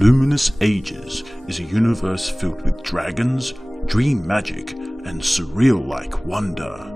Luminous Ages is a universe filled with dragons, dream magic, and surreal like wonder.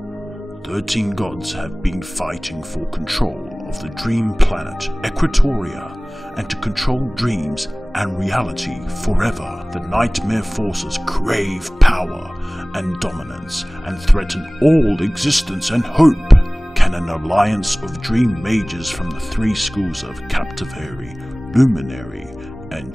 Thirteen gods have been fighting for control of the dream planet Equatoria and to control dreams and reality forever. The nightmare forces crave power and dominance and threaten all existence and hope. Can an alliance of dream mages from the three schools of Captivary, Luminary,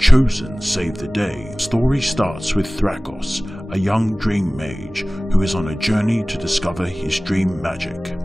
Chosen save the day? Story starts with Thrakos, a young dream mage who is on a journey to discover his dream magic.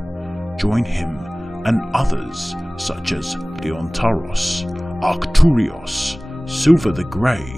Join him and others such as Leontaros, Arcturios, Silver the Grey,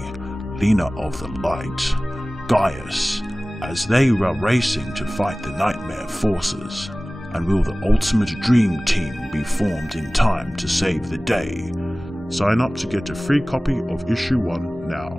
Lena of the Light, Gaius, as they are racing to fight the nightmare forces. And will the ultimate dream team be formed in time to save the day? Sign up to get a free copy of issue 1 now.